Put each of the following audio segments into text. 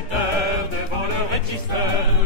devant le register,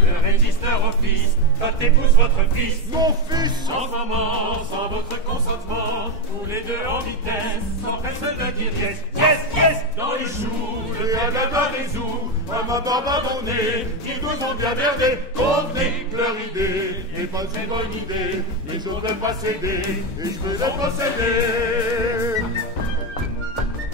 le register office, votre épouse, votre fils. Mon fils. Sans ce sans votre consentement, tous les deux en vitesse, sans personne ne dire yes, yes, yes, dans le chou, le Canada résout, à ma barbe abandonnée, ils vous ont bien merdé, convenez que leur idée n'est pas une bonne idée, mais je ne pas céder, et je veux les posséder.